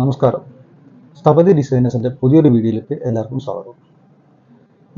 നമസ്കാരം. സ്ഥപതി ഡിസൈനേഴ്സിന്റെ പുതിയൊരു വീഡിയോയിലേക്ക് എല്ലാവർക്കും സ്വാഗതം.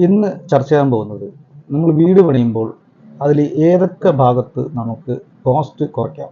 ഇന്ന് ചർച്ച ചെയ്യാൻ പോകുന്നത് നമ്മൾ വീട് പണിയുമ്പോൾ അതിൽ ഏതൊക്കെ ഭാഗത്ത് നമുക്ക് കോസ്റ്റ് കുറയ്ക്കാം?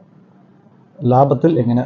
ലാഭത്തിൽ എങ്ങനെ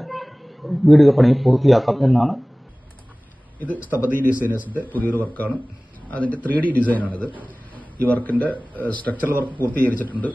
വീട് പണി പൂർത്തിയാക്കാം എന്നാണ്. ഇത് സ്ഥപതി ഡിസൈനേഴ്സിന്റെ പുതിയൊരു വർക്കാണ്. അതിന്റെ ത്രീ ഡി ഡിസൈനാണിത് ഈ വർക്കിന്റെ സ്ട്രക്ചറൽ വർക്ക് പൂർത്തീകരിച്ചിട്ടുണ്ട്.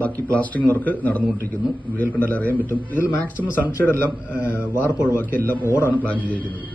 ബാക്കി പ്ലാസ്റ്ററിംഗ് വർക്ക് നടന്നുകൊണ്ടിരിക്കുന്നു. വീഡിയോയിൽ കണ്ടാൽ അറിയാൻ പറ്റും. ഇതിൽ മാക്സിമം സൺഷെയ്ഡ് എല്ലാം വാർപ്പ് ഒഴിവാക്കി എല്ലാം ഓറാണ് പ്ലാൻ ചെയ്തിരിക്കുന്നത്.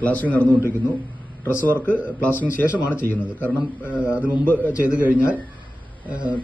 പ്ലാസ്റ്ററിംഗ് നടന്നുകൊണ്ടിരിക്കുന്നു. ഡ്രസ് വർക്ക് പ്ലാസ്റ്ററിംഗ് ശേഷമാണ് ചെയ്യുന്നത്. കാരണം അതിനു മുമ്പ് ചെയ്ത് കഴിഞ്ഞാൽ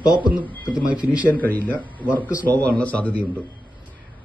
ടോപ്പ് ഒന്നും കൃത്യമായി ഫിനിഷ് ചെയ്യാൻ കഴിയില്ല. വർക്ക് സ്ലോ ആവാനുള്ള സാധ്യതയുണ്ട്.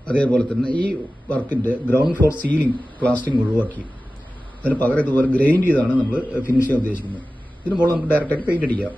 അതേപോലെ തന്നെ ഈ വർക്കിന്റെ ഗ്രൗണ്ട് ഫ്ലോർ സീലിംഗ് പ്ലാസ്റ്റിംഗ് ഒഴിവാക്കി. അതിന് പകരം ഇതുപോലെ ഗ്രൈൻഡ് ചെയ്താണ് നമ്മൾ ഫിനിഷ് ചെയ്യാൻ ഉദ്ദേശിക്കുന്നത്. ഇതിന് മുകളിൽ നമുക്ക് ഡയറക്റ്റായിട്ട് പെയിന്റ് അടിക്കാം.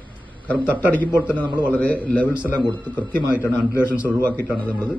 കാരണം തട്ടടിക്കുമ്പോൾ തന്നെ നമ്മൾ വളരെ ലെവൽസ് എല്ലാം കൊടുത്ത് കൃത്യമായിട്ടാണ് അൺഡുലേഷൻസ് ഒഴിവാക്കിയിട്ടാണ് നമ്മൾ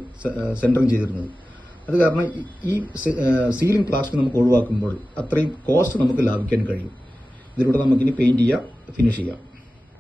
സെന്ററിങ് ചെയ്തിരുന്നത്. അത് കാരണം ഈ- സീലിംഗ് പ്ലാസ്റ്റിക് നമുക്ക് ഒഴിവാക്കുമ്പോൾ അത്രയും കോസ്റ്റ് നമുക്ക് ലാഭിക്കാൻ കഴിയും. ഇതിലൂടെ നമുക്കിനി പെയിന്റ് ചെയ്യാം ഫിനിഷ് ചെയ്യാം.